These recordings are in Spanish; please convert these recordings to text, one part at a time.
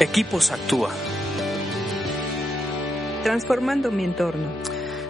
Equipos Actúa. Transformando mi entorno.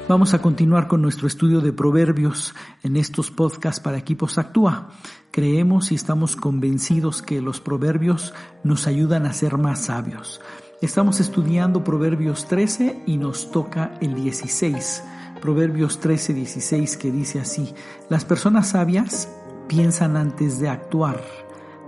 Vamos a continuar con nuestro estudio de proverbios en estos podcasts para Equipos Actúa. Creemos y estamos convencidos que los proverbios nos ayudan a ser más sabios. Estamos estudiando Proverbios 13 y nos toca el 16. Proverbios 13, 16 que dice así, las personas sabias piensan antes de actuar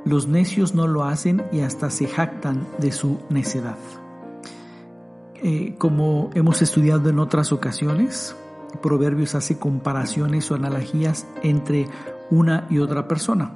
los necios no lo hacen y hasta se jactan de su necedad. Eh, como hemos estudiado en otras ocasiones, Proverbios hace comparaciones o analogías entre una y otra persona.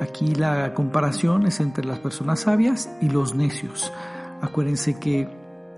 Aquí la comparación es entre las personas sabias y los necios. Acuérdense que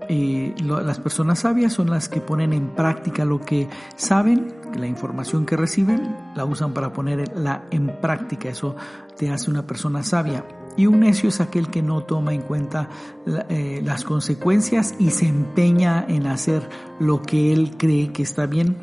eh, las personas sabias son las que ponen en práctica lo que saben, la información que reciben, la usan para ponerla en práctica. Eso te hace una persona sabia. Y un necio es aquel que no toma en cuenta eh, las consecuencias y se empeña en hacer lo que él cree que está bien.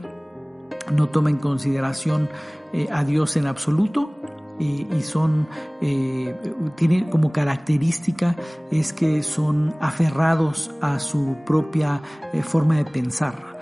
No toma en consideración eh, a Dios en absoluto y, son, eh, tiene como característica es que son aferrados a su propia eh, forma de pensar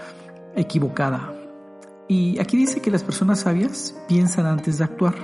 equivocada. Y aquí dice que las personas sabias piensan antes de actuar.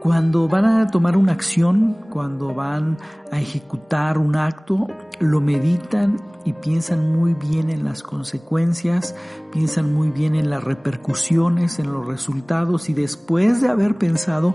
Cuando van a tomar una acción, cuando van a ejecutar un acto, lo meditan y piensan muy bien en las consecuencias, piensan muy bien en las repercusiones, en los resultados y después de haber pensado,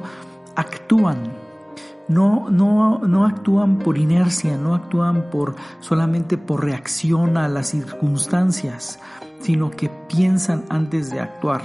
actúan. No, no, no actúan por inercia, no actúan por solamente por reacción a las circunstancias, sino que piensan antes de actuar.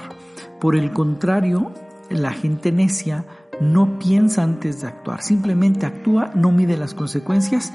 Por el contrario, la gente necia no piensa antes de actuar, simplemente actúa, no mide las consecuencias,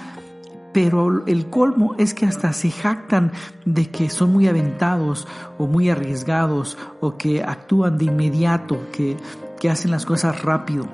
pero el colmo es que hasta se jactan de que son muy aventados o muy arriesgados o que actúan de inmediato, que, que hacen las cosas rápido.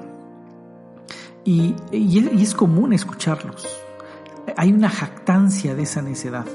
Y, es común escucharlos. Hay una jactancia de esa necedad,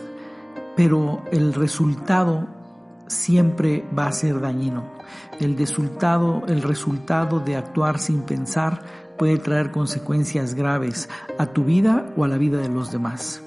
pero el resultado siempre va a ser dañino. El resultado, el resultado de actuar sin pensar puede traer consecuencias graves a tu vida o a la vida de los demás.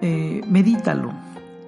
Eh, medítalo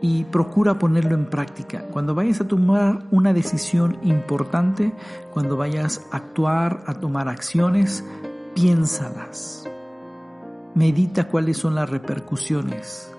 y procura ponerlo en práctica. Cuando vayas a tomar una decisión importante, cuando vayas a actuar, a tomar acciones, piénsalas. Medita cuáles son las repercusiones,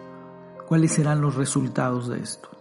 cuáles serán los resultados de esto.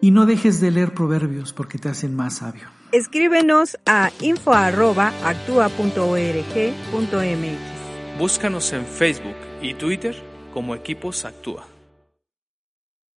Y no dejes de leer proverbios porque te hacen más sabio. Escríbenos a info.actua.org.mx. Búscanos en Facebook y Twitter como Equipos Actúa.